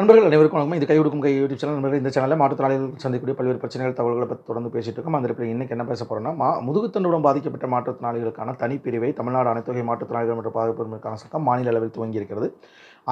நண்பர்கள் அனைவருக்கும் வணக்கம். இது கை கொடுக்கும் கை யூடியூப் சேனல். நண்பர்கள் இந்த சேனலில் மாற்றுத்திறனாளிகள் சந்திக்கக்கூடிய பல்வேறு பிரச்சனைகள் தகவல்களை பற்றி தொடர்ந்து பேசிட்டு இருக்கோம். அந்த இடத்துல இன்னைக்கு என்ன பேச போறோம்னா மா முதுகுத்தண்டுடன் பாதிக்கப்பட்ட மாற்றுத்திறனாளிகளுக்கான தனிப்பிரிவை தமிழ்நாடு அனைத்து வகை மாற்றுத்திறனாளிகள் மற்றும் பாதுகாப்பு சட்டம் மாநில அளவில் துவங்கி இருக்கிறது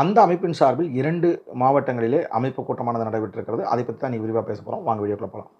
அந்த அமைப்பின் சார்பில் இரண்டு மாவட்டங்களிலே அமைப்பு கூட்டமானது நடைபெற்றிருக்கிறது. அதை பற்றி தான் நீ விரிவாக பேச போகிறோம் வாங்க வீடியோக்குள்ள போகலாம்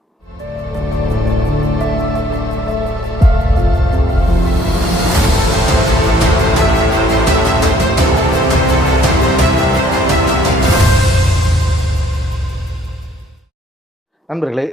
நண்பர்களே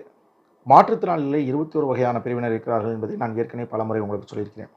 மாற்றுத்திறனாளிகளே இருபத்தி ஒரு வகையான பிரிவினர் இருக்கிறார்கள் என்பதை நான் ஏற்கனவே பலமுறை உங்களுக்கு சொல்லியிருக்கிறேன்.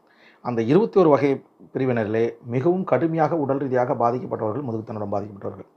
அந்த இருபத்தி ஒரு வகை பிரிவினரிலே மிகவும் கடுமையாக உடல் ரீதியாக பாதிக்கப்பட்டவர்கள் முதுகுத்தனுடன் பாதிக்கப்பட்டவர்கள்.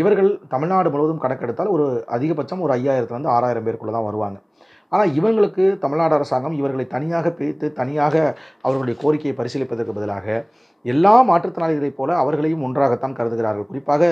இவர்கள் தமிழ்நாடு முழுவதும் கணக்கெடுத்தால் ஒரு அதிகபட்சம் ஒரு ஐயாயிரத்துலேருந்து ஆறாயிரம் பேருக்குள்ள தான் வருவாங்க. ஆனால் இவங்களுக்கு தமிழ்நாடு அரசாங்கம் இவர்களை தனியாக பிரித்து தனியாக அவர்களுடைய கோரிக்கையை பரிசீலிப்பதற்கு பதிலாக எல்லா மாற்றுத்திறனாளிகளைப் போல அவர்களையும் ஒன்றாகத்தான் கருதுகிறார்கள். குறிப்பாக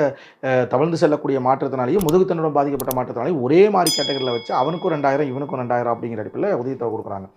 தவழ்ந்து செல்லக்கூடிய மாற்றுத்திறனாளியும் முதுகுத்தனுடன் பாதிக்கப்பட்ட மாற்றுத்திறனாளியும் ஒரே மாதிரி கேட்டகரியில் வச்சு அவனுக்கும் ரெண்டாயிரம் இவனுக்கும் ரெண்டாயிரம் அப்படிங்கிற அடிப்பில் உதவித்தொகை கொடுக்குறாங்க.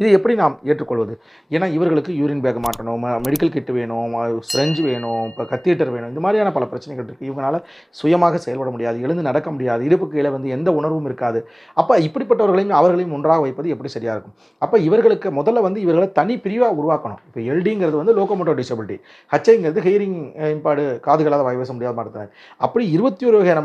இது எப்படி நாம் ஏற்றுக்கொள்வது? ஏன்னா இவர்களுக்கு யூரின் பேக் மாட்டணும் மெடிக்கல் கிட் வேணும் ஸ்ரெஞ்சு வேணும் இப்போ கத்தீட்டர் வேணும். இந்த மாதிரியான பல பிரச்சனைகள் இருக்குது இவங்களால சுயமாக செயல்பட முடியாது எழுந்து நடக்க முடியாது இடுப்பு கீழே வந்து எந்த உணர்வும் இருக்காது. அப்போ இப்படிப்பட்டவர்களையும் அவர்களையும் ஒன்றாக வைப்பது எப்படி சரியாக இருக்கும்? அப்போ இவர்களுக்கு முதல்ல வந்து இவர்களை தனி பிரிவாக உருவாக்கணும். இப்போ எல்டிங்கிறது வந்து லோக்கோமோட்டோ டிசபிலிட்டி ஹச்ஐங்கிறது ஹியரிங் இம்பாடு காதுகளால் வாய்வச முடியாத மாற்றுத்திறனாளி அப்படி இருபத்தி ஒரு வகையான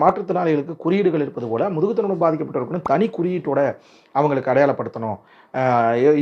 மாற்றுத்திறனாளிகளுக்கு குறியீடுகள் இருப்பது போல முதுகுத்தனுடன் பாதிக்கப்பட்டவர்களுக்கு தனி குறியீட்டோட அவங்களுக்கு அடையாளப்படுத்தணும்.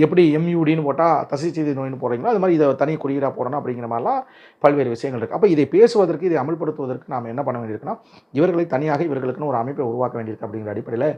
எப்படி எம்யூடின்னு போட்டால் தசைச்செய்தி நோயின்னு போடுறீங்களோ அது மாதிரி இதை தனி குறியீடாக போடணும் அப்படிங்கிற மாதிரிலாம் பல்வேறு விஷயங்கள் இருக்குது அப்போ இதை பேசுவதற்கு இதை அமல்படுத்துவதற்கு நாம் என்ன பண்ண வேண்டியிருக்குன்னா இவர்களை தனியாக இவர்களுக்குன்னு ஒரு அமைப்பை உருவாக்க வேண்டியிருக்கு அப்படிங்கிற அடிப்படையில்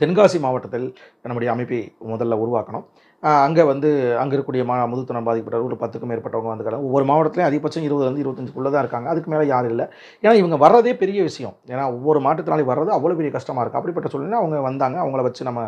தென்காசி மாவட்டத்தில் நம்முடைய அமைப்பை முதல்ல உருவாக்கணும். அங்கே வந்து அங்கே இருக்கக்கூடிய மா முதுகுத்தனம் பாதிக்கப்பட்டவர்கள் ஒரு பத்துக்கும் மேற்பட்டவங்க வந்துக்கலாம் ஒவ்வொரு மாவட்டத்திலையும் அதிகபட்சம் இருபதுலேருந்து இருபத்தஞ்சுக்குள்ளே தான் இருக்காங்க. அதுக்கு மேலே யாரும் இல்லை. ஏன்னா இவங்க வர்றதே பெரிய விஷயம். ஏன்னா ஒவ்வொரு மாற்றுத்திறனாளி வர்றது அவ்வளோ பெரிய கஷ்டமாக இருக்குது அப்படிப்பட்ட சூழ்நிலை அவங்க வந்தாங்க. அவங்கள வச்சு நம்ம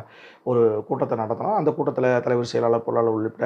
ஒரு கூட்டத்தை நடத்தினோம் அந்த கூட்டத்தில் தலைவர் செயலாளர் பொருளாளர் உள்ளிட்ட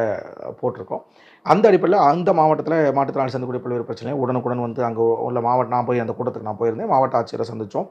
போட்டிருக்கோம். அந்த அடிப்படையில் அந்த மாவட்டத்தில் மாற்றுத்திறனாளி சந்திக்கக்கூடிய பல்வேறு பிரச்சனை உடனுக்குடன் வந்து அங்கே உள்ள மாவட்ட நான் போய் அந்த கூட்டத்துக்கு நான் போயிருந்தேன். மாவட்ட ஆட்சியரை சந்தித்தோம்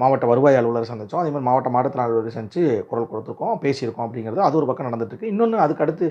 மாவட்ட வருவாய் அலுவலரை சந்தித்தோம் அதே மாதிரி மாவட்ட மாற்றுத்திறனாளி சந்தித்து குரல் கொடுத்துருக்கோம். பேசியிருக்கோம் அப்படிங்கிறது அது ஒரு பக்கம் நடந்துட்டு இருக்கு. இன்னொன்று அதுக்கு அடுத்து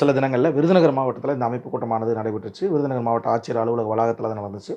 சில தினங்களில் விருதுநகர் மாவட்டத்தில் இந்த அமைப்பு கூட்டமானது நடைபெற்றுச்சு. விருதுநகர் மாவட்ட ஆட்சியர் அலுவலக வளாகத்தில் அது நடந்துச்சு.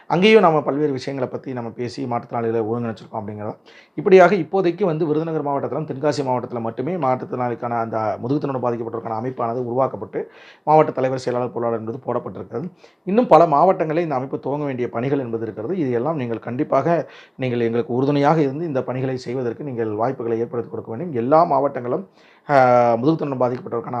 அங்கேயும் நம்ம பல்வேறு விஷயங்களை பற்றி நம்ம பேசி மாற்றுத்திறனாளிகளை ஒருங்கிணைச்சிருக்கோம் அப்படிங்கிறத இப்படியாக இப்போதைக்கு வந்து விருதுநகர் மாவட்டத்திலும் தென்காசி மாவட்டத்தில் மட்டுமே மாற்றுத்திறனாளிக்கான அந்த முதுகுத்திறனுடன் பாதிக்கப்பட்டவருக்கான அமைப்பானது உருவாக்கப்பட்டு மாவட்ட தலைவர் செயலாளர் பொருளாளர் என்பது போடப்பட்டிருக்கிறது. இன்னும் பல மாவட்டங்களில் இந்த அமைப்பு துவங்க வேண்டிய பணிகள் என்பது இருக்கிறது. இது எல்லாம் நீங்கள் கண்டிப்பாக நீங்கள் எங்களுக்கு உறுதுணையாக இருந்து இந்த பணிகளை செய்வதற்கு நீங்கள் வாய்ப்புகளை ஏற்படுத்தி கொடுக்க வேண்டும். எல்லா மாவட்டங்களும் ஆஹ், பாதிக்கப்பட்டவருக்கான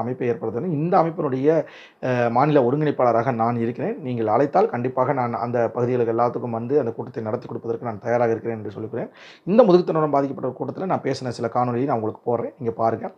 அமைப்பை ஏற்படுத்த வேண்டும் இந்த அமைப்பினுடைய மாநில ஒருங்கிணைப்பாளராக நான் இருக்கிறேன். நீங்கள் அழைத்தால் கண்டிப்பாக நான் அந்த பகுதிகளுக்கு எல்லாத்துக்கும் வந்து அந்த கூட்டத்தை நடத்தி கொடுப்பதற்கு நான் தயாராக இருக்கிறேன் என்று சொல்லிக்கிறேன். இந்த முதுகுத்திறனுடன் பாதிக்கப்பட்ட கூட்டத்தில் நான் பேசின சில காணொலியை நான் உங்களுக்கு போடுறேன். இங்கே பாருங்கள்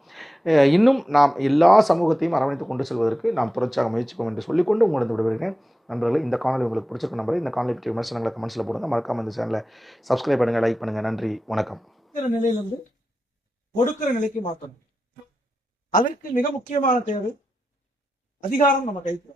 இன்னும் நாம் எல்லா சமூகத்தையும் அரவணைத்து கொண்டு செல்வதற்கு நாம் தொடர்ச்சியாக முயற்சிப்போம் என்று சொல்லிக்கொண்டு உங்களுக்கு விடுவிடுகிறேன் நண்பர்களே இந்த காணொலி உங்களுக்கு பிடிச்சிருக்க நம்பரை இந்த காணொலி பற்றிய விமர்சனங்களை கமெண்ட்ஸில் போடுங்க. மறக்காம இந்த சேனலை சப்ஸ்கிரைப் பண்ணுங்கள் லைக் பண்ணுங்கள் நன்றி. வணக்கம். நிலையிலிருந்து கொடுக்கிற நிலைக்கு மாற்றணும். அதற்கு மிக முக்கியமான தேவை அதிகாரம் நம்ம கைக்கு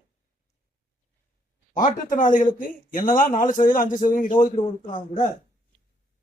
மாற்றுத்திறனாளிகளுக்கு என்னதான் நாலு சதவீதம் அஞ்சு சதவீதம் இடஒதுக்கீடு கொடுக்கலாம் கூட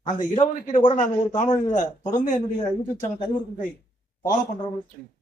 அந்த இடஒதுக்கீடு கூட நாங்கள் ஒரு காணொலியில தொடர்ந்து என்னுடைய யூடியூப் சேனல் கைவிடுக்கும் ஃபாலோ பண்றவங்களுக்கு தெரியும்.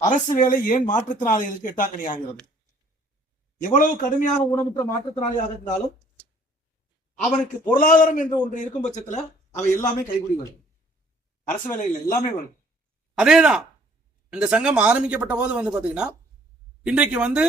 அரசு வேலை ஏன் மாற்றுத்திறனாளிகளுக்கு எட்டாக்கணி ஆகிறது எவ்வளவு கடுமையான ஊனமுற்ற மாற்றுத்திறனாளியாக இருந்தாலும் அவனுக்கு பொருளாதாரம் என்று ஒன்று இருக்கும் பட்சத்துல அவை எல்லாமே கைகூடி வரும். அரசு வேலைகள் எல்லாமே வரும். அதேதான் இந்த சங்கம் ஆரம்பிக்கப்பட்ட போது வந்து பார்த்தீங்கன்னா இன்றைக்கு வந்து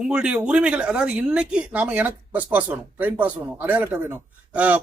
உங்களுடைய உரிமைகள் அதாவது இன்னைக்கு நாம எனக்கு பஸ் பாஸ் வேணும் ட்ரெயின் பாஸ் வேணும் அடையாள அட்டை வேணும்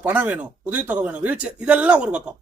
பணம் வேணும் உதவித்தொகை வேணும் வீழ்ச்சி இதெல்லாம் ஒரு பக்கம்.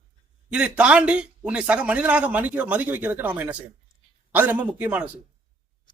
இதை தாண்டி உன்னை சக மனிதனாக மதிக்க மதிக்க வைக்கிறதுக்கு நாம என்ன செய்யணும்? அது ரொம்ப முக்கியமான விஷயம்.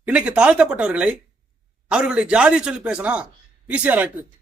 இன்னைக்கு தாழ்த்தப்பட்டவர்களை அவர்களுடைய ஜாதி சொல்லி பேசினா பிசிஆர் ஆக்ட் இருக்கு.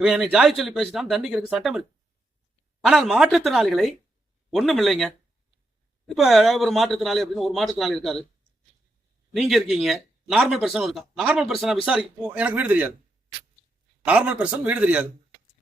இவன் என்னை ஜாதி சொல்லி பேசிட்டான் தண்டிக்கிறதுக்கு சட்டம் இருக்கு. ஆனால் மாற்றுத்திறனாளிகளை ஒன்றும் இல்லைங்க. இப்போ ஒரு மாற்றுத்திறனாளி அப்படின்னு ஒரு மாற்றுத்திறனாளி இருக்காரு. நீங்க இருக்கீங்க. நார்மல் பர்சன் இருக்கான் நார்மல் பர்சனை விசாரிக்க எனக்கு வீடு தெரியாது. நார்மல் பர்சன் வீடு தெரியாது.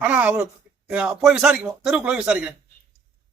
ஆனால் அவர் போய் விசாரிக்கணும். தெருவுக்குள்ள போய் விசாரிக்கிறேன்.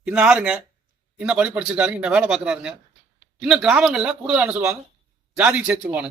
இன்னும் ஆறுங்க. இன்னும் படி படிச்சிருக்காருங்க. இன்னும் வேலை பார்க்குறாருங்க. இன்னும் கிராமங்களில் கூடுதலான என்ன சொல்லுவாங்க? ஜாதி சேர்த்து சொல்லுவாங்க.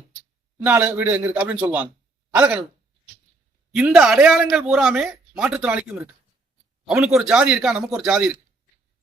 நாலு வீடு எங்க இருக்கு அப்படின்னு சொல்லுவாங்க. அதை கண்டு இந்த அடையாளங்கள் பூராமே மாற்றுத்திறனாளிக்கும் இருக்கு. அவனுக்கு ஒரு ஜாதி இருக்கா? நமக்கு ஒரு ஜாதி இருக்கு.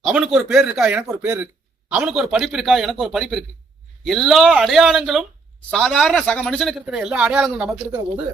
அவனுக்கு ஒரு பேர் இருக்கா? எனக்கு ஒரு பேர் இருக்கு. அவனுக்கு ஒரு படிப்பு இருக்கா? எனக்கு ஒரு படிப்பு இருக்கு. எல்லா அடையாளங்களும் சாதாரண சக மனுஷனுக்கு இருக்கிற எல்லா அடையாளங்களும் நமக்கு இருக்கிற போது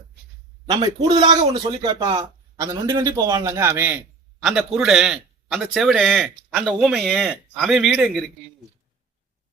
நம்மை கூடுதலாக ஒன்று சொல்லி கேட்பான் அந்த நொண்டி நொண்டி போவான்லங்க அவன். அந்த குருடன் அந்த செவிடன் அந்த ஊமையன் அவன் வீடு எங்க இருக்கு.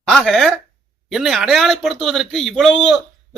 ஆக என்னை அடையாளப்படுத்துவதற்கு இவ்வளவு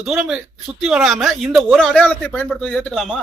தூரம் சுத்தி வராம இந்த ஒரு அடையாளத்தை பயன்படுத்துவதை ஏற்றுக்கலாமா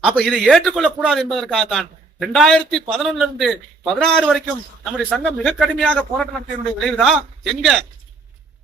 அப்ப இதை ஏற்றுக்கொள்ள கூடாது என்பதற்காகத்தான் ரெண்டாயிரத்தி பதினொன்னுல இருந்து பதினாறு வரைக்கும் நம்முடைய சங்கம் மிக கடுமையாக போராட்டம் நடத்தியனுடைய விளைவுதான் எங்க?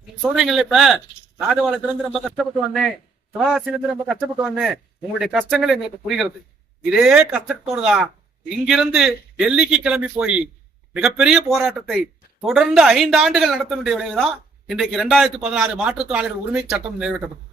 நீங்க சொல்றீங்கல்ல இப்ப? ராஜபாலத்திலிருந்து ரொம்ப கஷ்டப்பட்டு வந்தேன். சிவாசிலிருந்து ரொம்ப கஷ்டப்பட்டு வந்தேன். உங்களுடைய கஷ்டங்கள் எங்களுக்கு புரிகிறது. இதே கஷ்டத்தோடு தான் இங்கிருந்து டெல்லிக்கு கிளம்பி போய் மிகப்பெரிய போராட்டத்தை தொடர்ந்து ஐந்து ஆண்டுகள் நடத்தினுடைய விளைவுதான் இன்றைக்கு ரெண்டாயிரத்தி பதினாறு மாற்றுத்திறனாளிகள் உரிமை சட்டம் நிறைவேற்றப்பட்டது.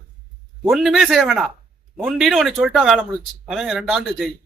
ஒண்ணுமே செய்ய வேண்டாம் நொண்டின்னு உன்னை சொல்லிட்டா வேலை முடிச்சு அவன் ரெண்டு ஆண்டு ஜெய்.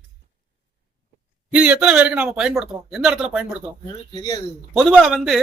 இது எத்தனை பேருக்கு நாம பயன்படுத்துறோம்? எந்த இடத்துல பயன்படுத்துறோம்? தெரியாது. பொதுவா வந்து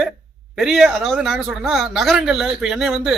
பெரிய அதாவது நான் என்ன சொல்றேன்னா நகரங்கள்ல இப்ப என்னை வந்து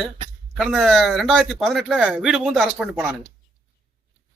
கடந்த ரெண்டாயிரத்தி பதினெட்டுல வீடு புகுந்து அரெஸ்ட் பண்ணி போனானுங்க.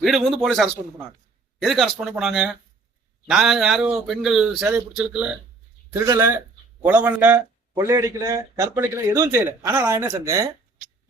வீடு புகுந்து போலீஸ் அரெஸ்ட் பண்ணி போனாங்க. எதுக்கு அரெஸ்ட் பண்ணி போனாங்க? நான் யாரும் பெண்கள் சேலையை பிடிச்சிருக்கல திருடல கொலவன்ல கொள்ளையடிக்கல கற்பழிக்கல எதுவும் செய்யல. ஆனா நான் என்ன செஞ்சேன்?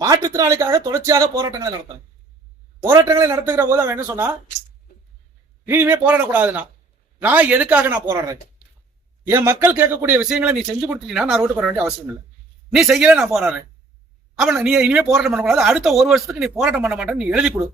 மாற்றுத்திறனாளிக்காக தொடர்ச்சியாக போராட்டங்களை நடத்தினேன். போராட்டங்களை நடத்துகிற போது அவன் என்ன சொன்னா இனிமே போராடக்கூடாதுன்னா. நான் எதுக்காக நான் போராடுறேன்? என் மக்கள் கேட்கக்கூடிய விஷயங்களை நீ செஞ்சு கொடுத்தீங்கன்னா நான் ரோட்டு போற வேண்டிய அவசியம் இல்லை. நீ செய்யல நான் போராடுறேன். அவன் நீ இனிமே போராட்டம் பண்ணக்கூடாது அடுத்த ஒரு வருஷத்துக்கு நீ போராட்டம் பண்ண மாட்டேன் நீ எழுதி கொடு.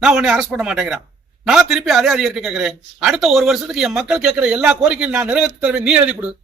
நான் உன்னை அரெஸ்ட் பண்ண மாட்டேங்கிறான். நான் திருப்பி அதே அதிகாரிட்ட கேட்கிறேன். அடுத்த ஒரு வருஷத்துக்கு என் மக்கள் கேட்கிற எல்லா கோரிக்கையும் நான் நிறைவேற்றி தருவேன். நீ எழுதி கொடு.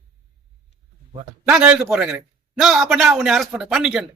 நான் கையெழுத்து போடுறேங்கிறேன். நான் அப்ப நான் உன்னை அரெஸ்ட் பண்ண பண்ணிக்கேன்.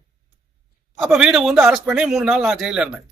அப்ப வீடு வந்து அரெஸ்ட் பண்ணி மூணு நாள் நான் ஜெயில இருந்தேன்.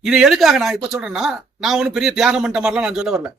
இது எதுக்காக நான் இப்ப சொல்றேன்னா நான் ஒன்றும் பெரிய தியாகம் பண்ணிட்ட மாதிரிலாம் நான் சொல்ல வரல.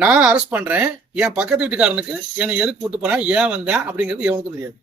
நான் அரெஸ்ட் பண்றேன். என் பக்கத்து வீட்டுக்காரனுக்கு என்னை எதுக்கு கூட்டு போறேன் ஏன் வந்தேன் அப்படிங்கிறது எவனுக்கும் தெரியாது.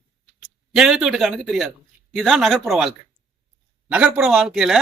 என் எழுத்து வீட்டுக்காரனுக்கு தெரியாது. இதுதான் நகர்ப்புற வாழ்க்கை. நகர்ப்புற வாழ்க்கையில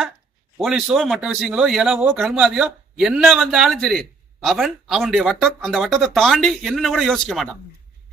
போலீஸோ மற்ற விஷயங்களோ இலவோ கர்மாதியோ என்ன வந்தாலும் சரி அவன் அவனுடைய வட்டம் அந்த வட்டத்தை தாண்டி என்னன்னு கூட யோசிக்க மாட்டான்.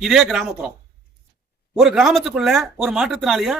இதே கிராமப்புறம். ஒரு கிராமத்துக்குள்ள ஒரு மாற்றுத்திறனாளிய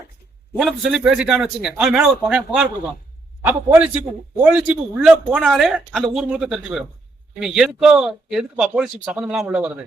உனக்கு சொல்லி பேசிட்டான்னு வச்சுங்க. அவன் மேல ஒரு புகார் கொடுப்பான் அப்ப போலீஸ் ஜீப்பு போலீஸ் ஜீப்பு உள்ள போனாலே அந்த ஊர் முழுக்க தெரிஞ்சு போயிடும். இவன் எதுக்கோ எதுக்குப்பா போலீஸ் சம்மந்தமெல்லாம் உள்ள வருது?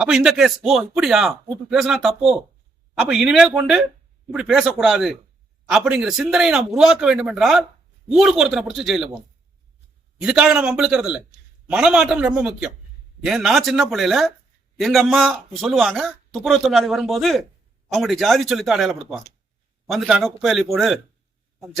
அப்போ இந்த கேஸ் ஓ இப்படியா? இப்படி பேசினா தப்போ? அப்போ இனிமேல் கொண்டு இப்படி பேசக்கூடாது. அப்படிங்கிற சிந்தனையை நாம் உருவாக்க வேண்டும் என்றால் ஊருக்கு ஒருத்தனை பிடிச்சி ஜெயில போகணும். இதுக்காக நம்ம அம்பளுக்கிறது இல்லை. மனமாற்றம் ரொம்ப முக்கியம். ஏன் நான் சின்ன பிள்ளையில எங்க அம்மா சொல்லுவாங்க துப்புரவு தொழிலாளி வரும்போது அவங்களுடைய ஜாதி சொல்லித்தான் அடையாளப்படுத்துவாங்க. வந்துட்டாங்க குப்பையலி போடு.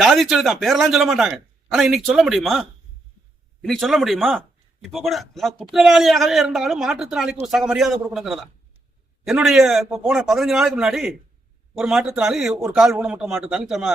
ஜாதி சொல்லித்தான் பேரெல்லாம் சொல்ல மாட்டாங்க. ஆனா இன்னைக்கு சொல்ல முடியுமா? இன்னைக்கு சொல்ல முடியுமா? இப்போ கூட அதாவது குற்றவாளியாகவே இருந்தாலும் மாற்றுத்திறனாளிக்கு ஒரு சக மரியாதை கொடுக்கணுங்கிறதா? என்னுடைய இப்போ போன பதினஞ்சு நாளைக்கு முன்னாடி ஒரு மாற்றுத்திறனாளி ஒரு கால் ஊனமுற்ற மாற்றுத்திறனாளி நம்ம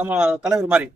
நம்ம தலைவர் மாதிரி.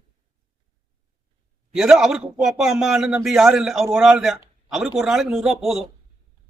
ஏதோ அவருக்கு அப்பா அம்மா அண்ணன் தம்பி யாரும் இல்லை. அவர் ஒரு ஆள் தான். அவருக்கு ஒரு நாளைக்கு நூறுரூவா போதும்.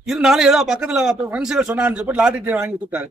இருந்தாலும் ஏதோ பக்கத்தில் ஃப்ரெண்ட்ஸுகள் சொன்னான்னு சொல்லிட்டு லாட்டரி டிக்கெட் வாங்கி கொடுத்தாரு.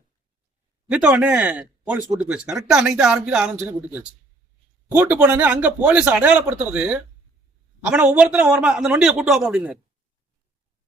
வித்த உடனே போலீஸ் கூட்டு போயிடுச்சு. கரெக்டாக அன்னைக்கு தான் ஆரம்பிக்கிற ஆரம்பிச்சுன்னு கூட்டு போயிடுச்சு. கூட்டு போனோடனே அங்கே போலீஸ் அடையாளப்படுத்துறது அவனை ஒவ்வொருத்தரும் ஓரமா அந்த நொண்டியை கூட்டு வாப்பா அப்படின்னாரு.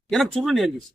எனக்கு சுருன்னு ஏறிச்சு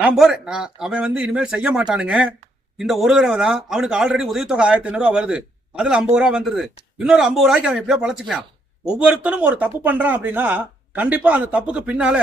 நான் போறேன். நான் அவன் வந்து இனிமேல் செய்ய மாட்டானுங்க. இந்த ஒரு தடவை தான் அவனுக்கு ஆல்ரெடி உதவித்தொகை ஆயிரத்தி ஐநூறுவா வருது. அதுல ஐம்பது ரூபா வந்துருது. இன்னொரு ஐம்பது ரூபாய்க்கு அவன் எப்படியோ பழச்சிக்கலாம் ஒவ்வொருத்தனும் ஒரு தப்பு பண்றான் அப்படின்னா கண்டிப்பா அந்த தப்புக்கு பின்னால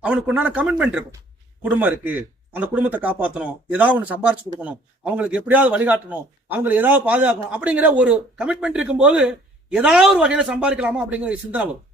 அவனுக்கு உண்டான கமிட்மெண்ட் இருக்கும். குடும்பம் இருக்கு. அந்த குடும்பத்தை காப்பாற்றணும் ஏதாவது ஒன்று சம்பாரிச்சு கொடுக்கணும். அவங்களுக்கு எப்படியாவது வழிகாட்டணும். அவங்களை ஏதாவது பாதுகாக்கணும். அப்படிங்கிற ஒரு கமிட்மெண்ட் இருக்கும்போது ஏதாவது ஒரு வகையில் சம்பாதிக்கலாமா அப்படிங்கிற சிந்தனை வரும்.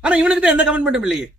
ஆனா இவனுக்கு தான் எந்த கமிட்மெண்ட்டும் இல்லையே.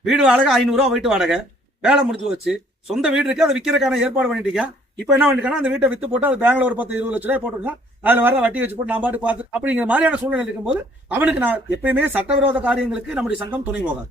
வீடு வாடகை ஐநூறுரூவா வீட்டு வாடகை. வேலை முடிஞ்சு வச்சு சொந்த வீடு இருக்கு அதை விற்கிறதுக்கான ஏற்பாடு பண்ணிட்டு இருக்கேன். இப்போ என்ன பண்ணிருக்கானா அந்த வீட்டை வித்து போட்டு அது பெங்களூர் ஒரு பத்து இருபது லட்ச ரூபாய் போட்டுருக்கான். அதில் வர வட்டி வச்சு போட்டு நான் பாட்டு பார்த்து அப்படிங்கிற மாதிரியான சூழ்நிலை இருக்கும்போது அவனுக்கு நான் எப்பயுமே சட்டவிரோத காரியங்களுக்கு நம்முடைய சங்கம் துணை போகாது.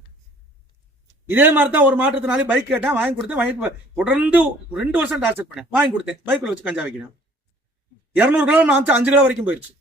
இதே மாதிரி தான் ஒரு மாற்றத்தினாலே பைக் கேட்டேன் வாங்கி கொடுத்தேன் வாங்கி தொடர்ந்து ரெண்டு வருஷம் டார்ச்சர் பண்ணேன். வாங்கி கொடுத்தேன். பைக்கில் வச்சு கஞ்சா வைக்கணும் இரநூறு கிலோ நான் அஞ்சு- கிலோ வரைக்கும் போயிடுச்சு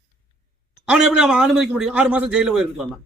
அவனை எப்படி அவன் அனுமதிக்க முடியும்? ஆறு மாசம் ஜெயிலில் போயிருக்கலாம்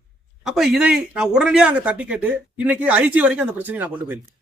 அப்ப இதை நான் உடனடியாக அங்க தட்டி கேட்டு இன்னைக்கு ஐஜி வரைக்கும் அந்த பிரச்சனையை நான் கொண்டு போயிருக்கேன்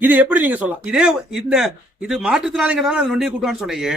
இது எப்படி நீங்க சொல்லலாம்? இதே இந்த இது மாற்றுத்திறனாளிங்கிறதால அந்த நொண்டியை கூட்டுவான்னு சொன்னையே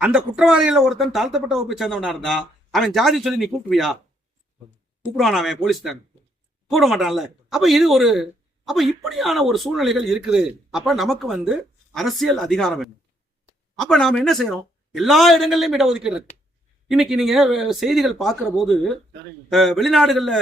அந்த குற்றவாளிகள ஒருத்தன் தாழ்த்தப்பட்ட வகுப்பை சேர்ந்தவனா இருந்தா அவன் ஜாதி சொல்லி நீ கூப்பிடுவியா? கூப்பிடுவான் அவன் போலீஸ் தான் கூப்பிட மாட்டான்ல. அப்ப இது ஒரு அப்ப இப்படியான ஒரு சூழ்நிலைகள் இருக்குது. அப்ப நமக்கு வந்து அரசியல் அதிகாரம் வேணும். அப்ப நாம என்ன செய்யறோம்? எல்லா இடங்கள்லயும் இடஒதுக்கீடு இருக்கு. இன்னைக்கு நீங்க செய்திகள் பார்க்கிற போது வெளிநாடுகள்ல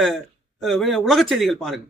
உலக செய்திகள் பாருங்க.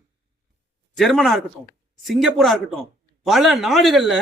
ஜெர்மனா இருக்கட்டும் சிங்கப்பூரா இருக்கட்டும் பல நாடுகள்ல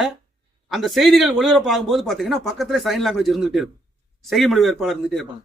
அந்த செய்திகள் ஒளிபரப்பாகும் போது பாத்தீங்கன்னா பக்கத்துல சைன் லாங்குவேஜ் இருந்துகிட்டே இருக்கும். செய்திமொழி வேட்பாளர் இருந்துகிட்டே இருப்பாங்க.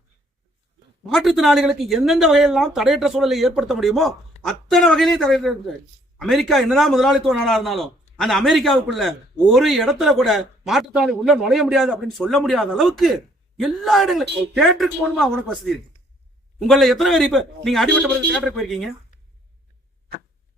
மாற்றுத்திறனாளிகளுக்கு எந்தெந்த வகையெல்லாம் தடையற்ற சூழலை ஏற்படுத்த முடியுமோ அத்தனை வகையிலையும் தடையற்ற அமெரிக்கா என்னதான் முதலாளித்துவ நாடா இருந்தாலும் அந்த அமெரிக்காவுக்குள்ள ஒரு இடத்துல கூட மாற்றுத்திறனாளி உள்ள நுழைய முடியாது அப்படின்னு சொல்ல முடியாத அளவுக்கு எல்லா இடங்களும் தேட்டருக்கு போகணுமா? அவனுக்கு வசதி இருக்கு. உங்களை எத்தனை பேர் இப்ப நீங்க அடிபட்ட பிறகு தேட்டருக்கு போயிருக்கீங்க?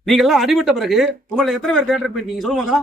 நீங்க எல்லாம் அடிபட்ட பிறகு உங்களை எத்தனை பேர் தேட்டருக்கு போயிருக்கீங்க சொல்லுவாங்களா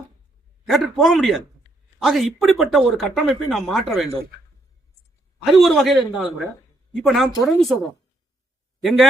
தேட்டருக்கு போக முடியாது. ஆக இப்படிப்பட்ட ஒரு கட்டமைப்பை நாம் மாற்ற வேண்டும். அது ஒரு வகையில் இருந்தாலும் கூட இப்ப நாம் தொடர்ந்து சொல்றோம். எங்க?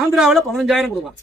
ஆந்திராவில் பதினஞ்சாயிரம் கொடுக்கலாம்.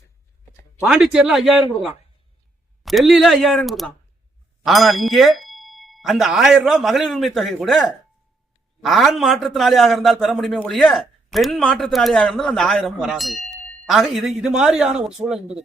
பாண்டிச்சேரியில் ஐயாயிரம் கொடுக்கலாம். டெல்லியில ஐயாயிரம் கொடுக்கலாம். ஆனால் இங்கே அந்த ஆயிரம் ரூபாய் மகளிர் உரிமை தொகை கூட ஆண் மாற்றுத்திறனாளியாக இருந்தால் பெற முடியுமே ஒழிய பெண் மாற்றுத்திறனாளியாக இருந்தால் அந்த ஆயிரம் வராது. ஆக இது இது மாதிரியான ஒரு சூழல் என்பது.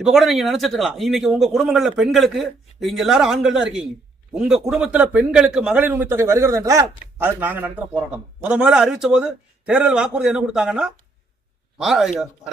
இப்போ கூட நீங்க நினைச்சிட்டு இருக்கலாம். இன்னைக்கு உங்க குடும்பங்கள்ல பெண்களுக்கு இங்க எல்லாரும் ஆண்கள் தான் இருக்கீங்க. உங்க குடும்பத்துல பெண்களுக்கு மகளிர் உரிமை தொகை வருகிறது என்றால் அதுக்கு நாங்க நடத்துற போராட்டம். முத முதல்ல அறிவிச்ச போது தேர்தல் வாக்குறுதி என்ன கொடுத்தாங்கன்னா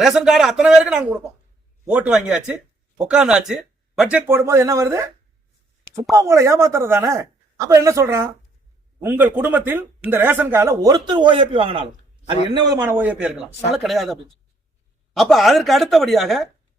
ரேஷன் கார்டு அத்தனை பேருக்கு நாங்க கொடுப்போம். ஓட்டு வாங்கியாச்சு உட்காந்தாச்சு பட்ஜெட் போடும்போது என்ன வருது? சும்மா உங்களை ஏமாத்துறது தானே அப்ப என்ன சொல்றான்? உங்கள் குடும்பத்தில் இந்த ரேஷன் கார்டில் ஒருத்தர் ஓஏபி வாங்கினாலும் அது என்ன விதமான ஓஏபி இருக்கலாம்? அதனால கிடையாது அப்படின்னு அப்ப அதற்கு அடுத்தபடியாக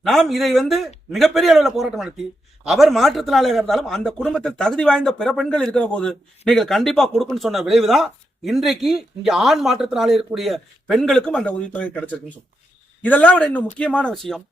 நாம் இதை வந்து மிகப்பெரிய அளவில் போராட்டம் நடத்தி அவர் மாற்றுத்திறனாளியாக இருந்தாலும் அந்த குடும்பத்தில் தகுதி வாய்ந்த பிற பெண்கள் இருக்கிற போது நீங்கள் கண்டிப்பா கொடுக்குன்னு சொன்ன விளைவுதான் இன்றைக்கு இங்க ஆண் மாற்றுத்திறனாளி இருக்கக்கூடிய பெண்களுக்கும் அந்த உதவித்தொகை கிடைச்சிருக்குன்னு சொல்றோம். இதெல்லாம் விட இன்னும் முக்கியமான விஷயம்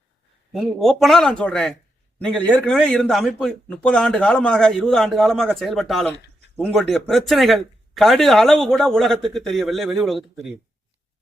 உங்க ஓப்பனா நான் சொல்றேன். நீங்கள் ஏற்கனவே இருந்த அமைப்பு முப்பது ஆண்டு காலமாக இருபது ஆண்டு காலமாக செயல்பட்டாலும் உங்களுடைய பிரச்சனைகள் கடு அளவு கூட உலகத்துக்கு தெரியவில்லை வெளி உலகத்துக்கு தெரியும்.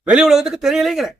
வெளி உலகத்துக்கு தெரியலைங்கிறேன்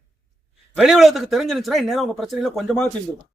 வெளி உலகத்துக்கு தெரிஞ்சிருந்துச்சுன்னா இந்நேரம் உங்க பிரச்சனையில கொஞ்சமாக செஞ்சிருக்கும்